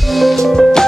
Música